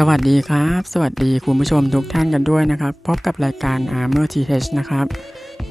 สวัสดีครับ สวัสดีคุณผู้ชมทุกท่านกันด้วยนะครับ พบกับรายการ Armor TH นะครับ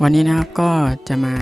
วันนี้นะครับก็จะมา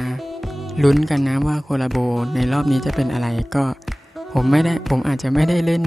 ลุ้นกันนะว่าโคลาโบในรอบนี้จะเป็นอะไรก็ผมไม่ได้ผมอาจจะไม่ได้เล่น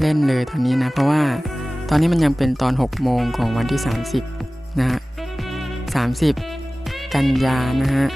เล่นเลยตอนนี้นะ เพราะว่าตอนนี้มันยังเป็นตอน 6 โมงของวันที่ 30 นะฮะ30 กันยานะฮะ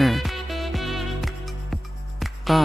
อ่าก็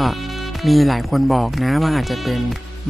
มีหลายคนบอกนะว่าอาจจะเป็น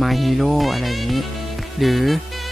My Hero อะไรอย่างนี้ หรือ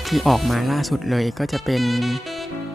ที่ออกมาล่าสุดเลยก็จะเป็น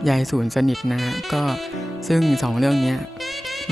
ยายศูนย์สนิทนะก็ซึ่งสองเรื่องนี้ย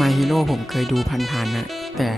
My Hero ผมเคยดูผ่านๆนะแต่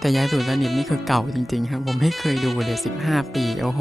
แต่ยายศูนย์สนิทนี่คือเก่าจริงๆครับ ผมไม่เคยดูเลย 15 ปีโอ้โห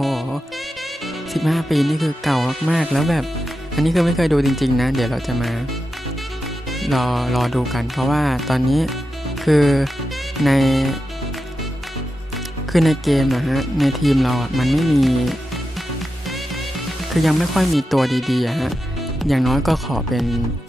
15 ปีนี่คือเก่ามากๆแล้วแบบอันนี้คือไม่เคยดูจริง ๆ นะ เดี๋ยวเราจะมารอรอดูกัน เพราะว่าตอนนี้คือในคือในเกมอะฮะในทีมเราอะมันไม่มี คือยังไม่ค่อยมีตัวดีๆฮะอย่างน้อยก็ขอเป็น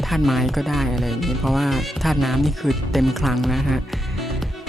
ธาตุไม้ก็ได้อะไรอย่างนี้เพราะว่าธาตุน้ำนี่คือเต็มคลังแล้วฮะ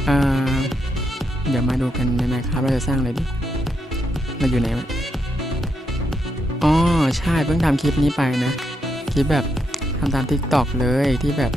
เเดี๋ยวมาดูกันในไหมครับเราจะสร้างอะไรดีเราอยู่ไหนวะอ๋อใช่เพิ่งทำคลิปนี้ไปนะคลิปแบบทำตาม t ิ k t o k เลยที่แบบ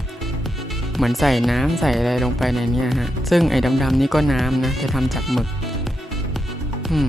เหมือนใส่น้ำใส่อะไรลงไปในนี้ฮะซึ่งไอ้ดำๆนี่ก็น้ำนะจะทำจากหมึก อืม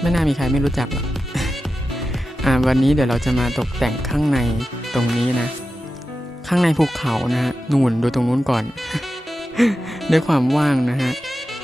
ไม่น่ามีใครไม่รู้จักหรอก อ่าวันนี้เดี๋ยวเราจะมาตกแต่งข้างในตรงนี้นะ ข้างในภูเขานะฮะนูนดูตรงนู้นก่อน ด้วยความว่างนะฮะ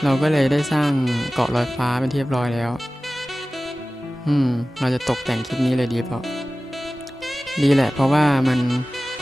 เราก็เลยได้สร้างเกาะลอยฟ้าเป็นที่เรียบร้อยแล้ว อืม เราจะตกแต่งคลิปนี้เลยดีเปล่า ดีแหละ เพราะว่ามัน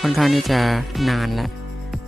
ค่อนข้างที่จะนานแล้ว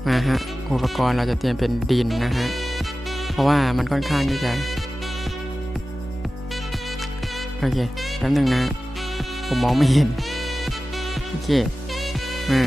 มาฮะ อุปกรณ์เราจะเตรียมเป็นดินนะฮะ เพราะว่ามันค่อนข้างที่จะ โอเค แป๊บหนึ่งนะ ผมมองไม่เห็น โอเคมา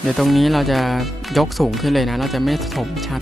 เดี๋ยวตรงนี้เราจะยกสูงขึ้นเลยนะ เราจะไม่ถมชัด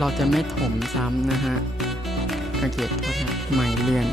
เราจะไม่ถมซ้ำนะฮะ โอเคโทษนะไม่เลื่อน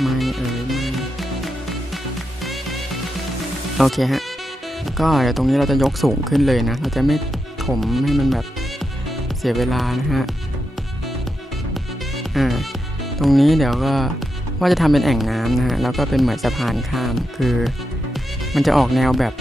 ไม่เอ่ยไม่ โอเคฮะ ก็เดี๋ยวตรงนี้เราจะยกสูงขึ้นเลยนะ เราจะไม่ถมให้มันแบบเสียเวลานะฮะ อ่า ตรงนี้เดี๋ยวก็ ว่าจะทำเป็นแอ่งน้ำนะฮะแล้วก็เป็นเหมือนสะพานข้ามคือ มันจะออกแนวแบบ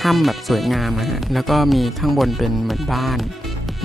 ถ้ำแบบสวยงามอะฮะแล้วก็มีข้างบนเป็นเหมือนบ้าน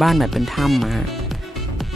บ้านแบบเป็นถ้ำอะฮะ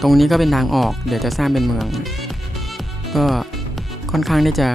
ตรงนี้ก็เป็นทางออกเดี๋ยวจะสร้างเป็นเมือง ก็ค่อนข้างที่จะ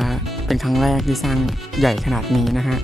เป็นครั้งแรกที่สร้างใหญ่ขนาดนี้นะฮะ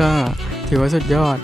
ก็ถือว่าสุดยอด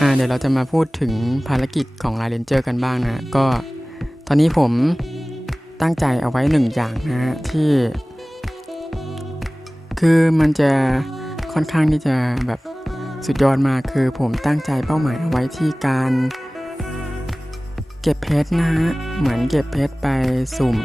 อ่าเดี๋ยวเราจะมาพูดถึงภารกิจของลายเลนเจอร์กันบ้างนะก็ตอนนี้ผมตั้งใจเอาไว้หนึ่งอย่างนะฮะที่ คือมันจะค่อนข้างที่จะแบบสุดยอดมากคือผมตั้งใจเป้าหมายเอาไว้ที่การเก็บเพชรนะฮะ เหมือนเก็บเพชรไปสุ่ม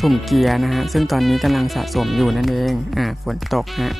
สุ่มเกียร์นะฮะ ซึ่งตอนนี้กำลังสะสมอยู่นั่นเอง อ่าฝนตกฮะ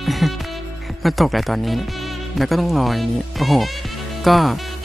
มันตกอะไรตอนนี้แล้วก็ต้องรออย่างนี้ โอ้โห ก็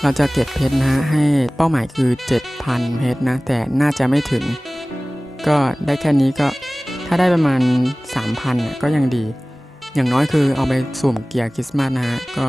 เราจะเก็บเพชรนะฮะ ให้เป้าหมายคือ 7,000 เพชรนะ แต่น่าจะไม่ถึง ก็ได้แค่นี้ก็ ถ้าได้ประมาณ 3,000น่ะก็ยังดี อย่างน้อยคือเอาไปสุ่มเกียร์คริสต์มาสนะฮะ ก็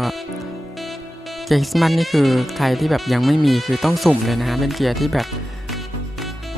เกียร์คริสต์มาสนี่คือใครที่แบบยังไม่มีคือต้องสุ่มเลยนะฮะ เป็นเกียร์ที่แบบ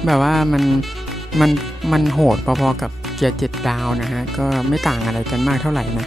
แบบว่ามันมันมันโหดพอๆกับเกียร์7ดาวนะฮะ ก็ไม่ต่างอะไรกันมากเท่าไหร่นะ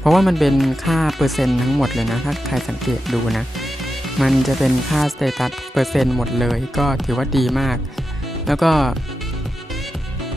เพราะว่ามันเป็นค่าเปอร์เซ็นต์ทั้งหมดเลยนะ ถ้าใครสังเกตดูนะ มันจะเป็นค่าสเตตัสเปอร์เซ็นต์หมดเลย ก็ถือว่าดีมาก แล้วก็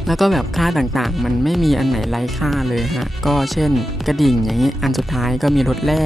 แล้วก็แบบค่าต่างๆ มันไม่มีอันไหนไร้ค่าเลยฮะ ก็เช่นกระดิ่งอย่างนี้อันสุดท้ายก็มีลดแร่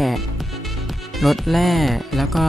ลดแร่แล้วก็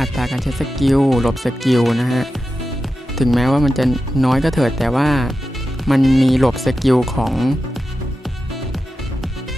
อัตราการใช้สกิลหลบสกิลนะฮะ ถึงแม้ว่ามันจะน้อยก็เถิดแต่ว่ามันมีหลบสกิลของ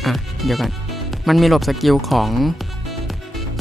อะ เดี๋ยวกันมันมีหลบสกิลของ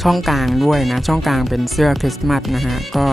ช่องกลางด้วยนะ ช่องกลางเป็นเสื้อคริสต์มาสนะฮะ ก็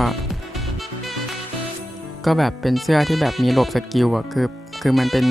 ก็แบบเป็นเสื้อที่แบบมีหลบสกิลอะคือ คือมันเป็น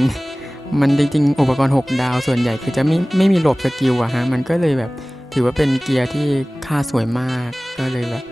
มันจริงๆ อุปกรณ์ 6 ดาวส่วนใหญ่คือจะไม่ไม่มีหลบสกิลอะฮะ มันก็เลยแบบถือว่าเป็นเกียร์ที่ค่าสวยมากก็เลยแบบ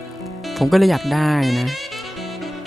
ผมก็เลยอยากได้นะ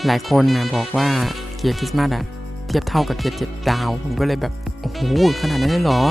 หลายคนนะบอกว่าเกียร์คริสต์มาสอะเทียบเท่ากับเกียร์7ดาว ผมก็เลยแบบ โอ้โห ขนาดนั้นเลยเหรอ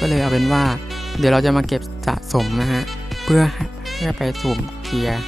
ก็เลยเอาเป็นว่า เดี๋ยวเราจะมาเก็บสะสมนะฮะ เพื่อเพื่อไปสุ่มเกียร์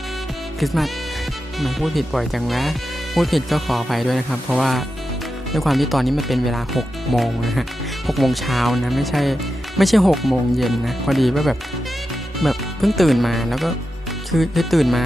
คริสต์มาสทำไมาพูดผิดบ่อยจังวะพูดผิดก็ขออภัยด้วยนะครับ เพราะว่า ด้วยความที่ตอนนี้มันเป็นเวลา6โมงนะฮะ6โมงเช้านะไม่ใช่ไม่ใช่6โมงเย็นนะพอดีว่าแบบแบบเพิ่งตื่นมาแล้วก็คือคือตื่นมา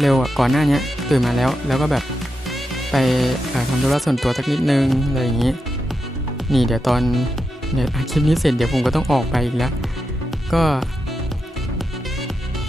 เร็วก่อนหน้านี้ตื่นมาแล้ว แล้วก็แบบไปทำธุระส่วนตัวสักนิดนึงอะไรอย่างงี้ นี่เดี๋ยวตอนเนี่ยคลิปนี้เสร็จเดี๋ยวผมก็ต้องออกไปอีกแล้ว ก็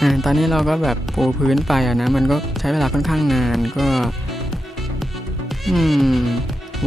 อ่าตอนนี้เราก็แบบปูพื้นไปอะนะ มันก็ใช้เวลาค่อนข้างนานก็ อืม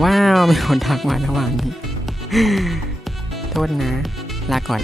ว้าวมีคนทักมาระหว่างนี้ โทษนะ ลาก่อน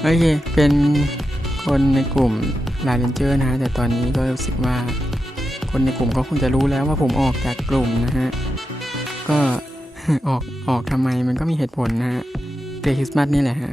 โอเค เป็นคนในกลุ่มลาเรนเจอร์นะฮะ แต่ตอนนี้ก็รู้สึกว่าคนในกลุ่มก็คงจะรู้แล้วว่าผมออกจากกลุ่มนะฮะ ก็ออกออกทำไมมันก็มีเหตุผลนะฮะเดคริสต์มาสนี่แหละฮะ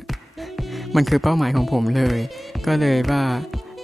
มันคือเป้าหมายของผมเลย ก็เลยว่า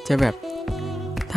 จะแบบท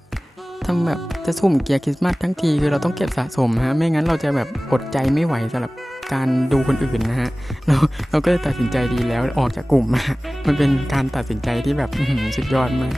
ำทำแบบ จะสุ่มเกียร์คริสต์มาสทั้งทีคือเราต้องเก็บสะสมฮะไม่งั้นเราจะแบบอดใจไม่ไหวสำหรับการดูคนอื่นนะฮะเราเราก็เลยตัดสินใจดีแล้วออกจากกลุ่มมามันเป็นการตัดสินใจที่แบบสุดยอดมาก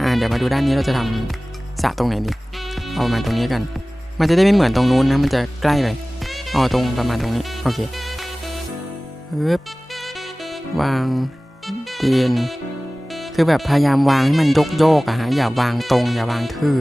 อ่าเดี๋ยวมาดูด้านนี้เราจะทำสะตรงไหนดีเอามาตรงนี้กัน มันจะได้ไม่เหมือนตรงนู้นนะมันจะใกล้ไปอ๋อตรงประมาณตรงนี้โอเคปึ๊บวางเตียนคือแบบพยายามวางให้มันโยกโยกๆอะฮะอย่าวางตรง อย่าวางทื่อ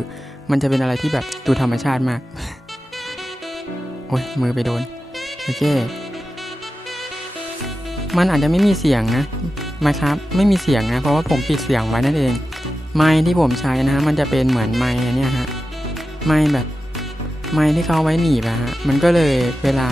มันจะเป็นอะไรที่แบบดูธรรมชาติมาก โอ้ยมือไปโดน โอเค มันอาจจะไม่มีเสียงนะมาครับไม่มีเสียงนะ เพราะว่าผมปิดเสียงไว้นั่นเอง ไม้ที่ผมใช้นะฮะ มันจะเป็นเหมือนไม้อันเนี่ยฮะ ไม้แบบ ไม้ที่เขาไว้หนีบอะฮะ มันก็เลยเวลา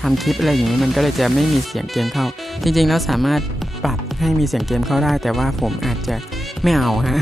ทำคลิปอะไรอย่างนี้ มันก็เลยจะไม่มีเสียงเกมเข้า จริงๆ แล้วสามารถปรับให้มีเสียงเกมเข้าได้ แต่ว่าผมอาจจะไม่เอาฮะ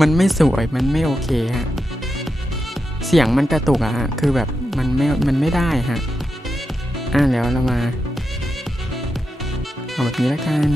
มันไม่สวย มันไม่โอเคฮะ เสียงมันกระตุกอะฮะ คือแบบมันไม่ มันไม่ได้ฮะ อะแล้วเรามา เอาแบบนี้แล้วกัน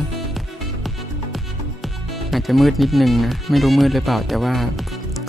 อาจจะมืดนิดนึงนะ ไม่รู้มืดหรือเปล่า แต่ว่า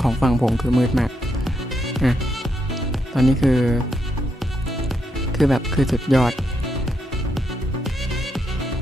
ของฝั่งผมคือมืดมาก อะ ตอนนี้คือ คือแบบคือสุดยอด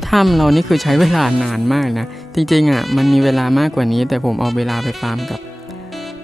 ถ้ำเรานี่คือใช้เวลานานมากนะ จริงๆอะมันมีเวลามากกว่านี้ แต่ผมเอาเวลาไปฟาร์มกับ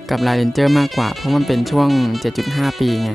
กับลายเรนเจอร์มากกว่า เพราะมันเป็นช่วง 7.5 ปีไง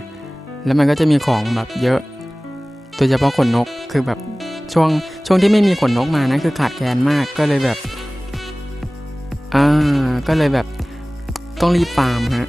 แล้วมันก็จะมีของแบบเยอะ โดยเฉพาะขนนก คือแบบช่วงช่วงที่ไม่มีขนนกมานะคือขาดแคลนมาก ก็เลยแบบ อ่า ก็เลยแบบต้องรีบฟามฮะ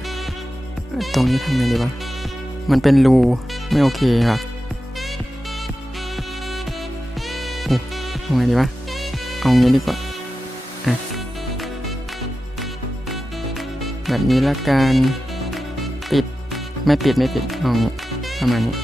ตรงนี้ทำไงดีวะ มันเป็นรูไม่โอเคค่ะทำไงดีวะ เอางี้ดีกว่า อะ แบบนี้ละกันปิดไม่ปิดไม่ปิดเอางี้ประมาณนี้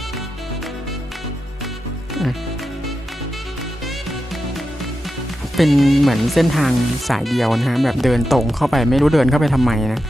เป็นเหมือนเส้นทางสายเดียวนะฮะแบบเดินตรงเข้าไปไม่รู้เดินเข้าไปทำไมนะ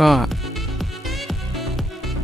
ก็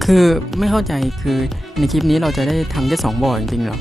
คือไม่เข้าใจคือในคลิปนี้เราจะได้ทำแค่สองบ่อจริงๆหรอ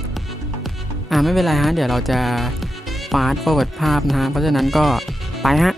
อ่าไม่เป็นไรฮะเดี๋ยวเราจะฟาสต์ฟอร์เวิร์ดภาพนะฮะเพราะฉะนั้นก็ไปฮะ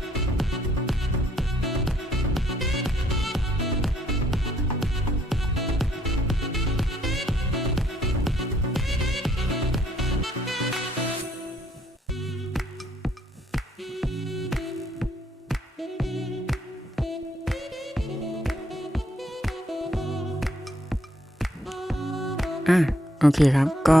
อะโอเคครับก็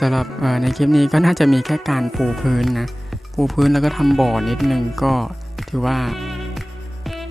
สำหรับในคลิปนี้ก็น่าจะมีแค่การปูพื้นนะ ปูพื้นแล้วก็ทำบ่อนิดนึงก็ถือว่า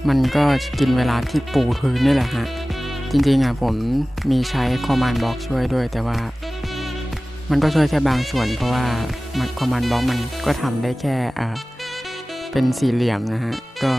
มันก็กินเวลาที่ปูพื้นนี่แหละฮะ จริงๆอะผมมีใช้คอมานบล็อกช่วยด้วย แต่ว่า มันก็ช่วยแค่บางส่วน เพราะว่ามันคอมานบล็อกมันก็ทำได้แค่เป็นสี่เหลี่ยมนะฮะ ก็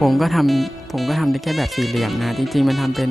ผมก็ทำผมก็ทำได้แค่แบบสี่เหลี่ยมนะ จริง ๆ มันทำเป็น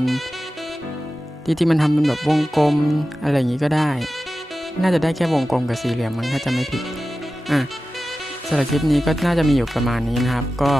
จริงๆมันทำเป็นแบบวงกลมอะไรอย่างนี้ก็ได้ น่าจะได้แค่วงกลมกับสี่เหลี่ยมมั้งถ้าจะไม่ผิดอะสำหรับคลิปนี้ก็น่าจะมีอยู่ประมาณนี้นะครับ ก็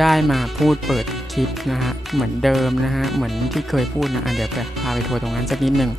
ได้มาพูดเปิดคลิปนะฮะเหมือนเดิมนะฮะเหมือนที่เคยพูดนะอะเดี๋ยวไปพาไปทัวร์ตรงนั้นสักนิดหนึ่ง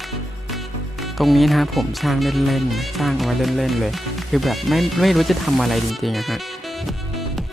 ตรงนี้นะฮะผมสร้างเล่นๆสร้างเอาไว้เล่นๆเลย คือแบบไม่ไม่รู้จะทำอะไรจริงๆอะฮะ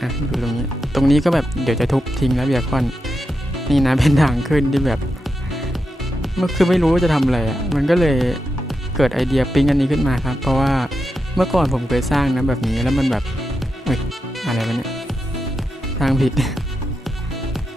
อะดูตรงนี้ตรงนี้ก็แบบเดี๋ยวจะทุบทิ้งแล้วเบียร์คอน นี่นะเป็นทางขึ้นที่แบบ มันคือไม่รู้ว่าจะทำอะไรอะมันก็เลยเกิดไอเดียปิ๊งอันนี้ขึ้นมาครับ เพราะว่าเมื่อก่อนผมเคยสร้างนะแบบนี้แล้วมันแบบเอ้ยอะไรวะเนี่ยสร้างผิด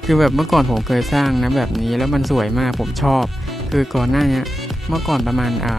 คือแบบเมื่อก่อนผมเคยสร้างนะแบบนี้แล้วมันสวยมากผมชอบ คือก่อนหน้าเนี้ยเมื่อก่อนประมาณอ่า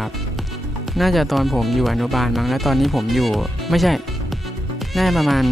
น่าจะตอนผมอยู่อนุบาลมั้งแล้วตอนนี้ผมอยู่ไม่ใช่น่าประมาณ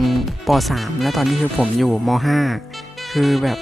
ป .3 แล้วตอนนี้คือผมอยู่ม .5 คือแบบ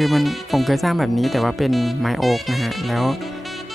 คือมันผมเคยสร้างแบบนี้แต่ว่าเป็นไม้โอ๊กนะฮะแล้ว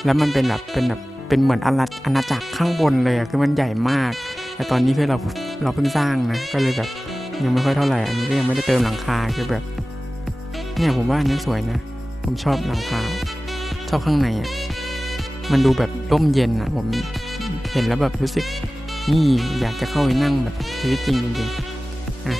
แล้วมันเป็นแบบเป็นแบบเป็นเหมือนอาณาอาณาจักรข้างบนเลยอะคือมันใหญ่มาก แต่ตอนนี้คือเราเราเพิ่งสร้างนะก็เลยแบบยังไม่ค่อยเท่าไหร่อันนี้ก็ยังไม่ได้เติมหลังคาคือแบบเนี่ยผมว่าอันนี้สวยนะ ผมชอบหลังคาชอบข้างในอะมันดูแบบร่มเย็นอะผมเห็นแล้วแบบรู้สึกนี่อยากจะเข้าไปนั่งแบบชีวิตจริงจริงๆอะ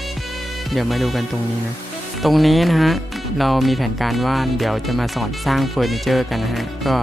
เดี๋ยวมาดูกันตรงนี้นะ ตรงนี้นะฮะ เรามีแผนการว่าเดี๋ยวจะมาสอนสร้างเฟอร์นิเจอร์กันนะฮะ ก็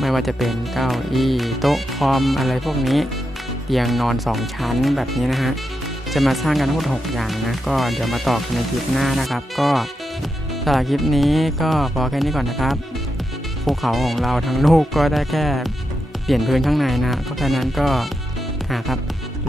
ไม่ว่าจะเป็นเก้าอี้โต๊ะคอมอะไรพวกนี้เตียงนอน 2 ชั้นแบบนี้นะฮะ จะมาสร้างกันทั้งหมด6อย่างนะ ก็เดี๋ยวมาต่อกันในคลิปหน้านะครับ ก็สำหรับคลิปนี้ก็พอแค่นี้ก่อนนะครับภูเขาของเราทั้งลูกก็ได้แค่เปลี่ยนพื้นข้างในนะก็แค่นั้นก็หาครับ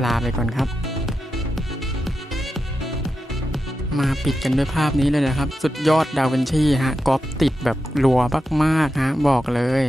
ลาไปก่อนครับ มาปิดกันด้วยภาพนี้เลยนะครับ สุดยอดดาวินชีฮะก๊อปติดแบบรัวมากๆฮะบอกเลย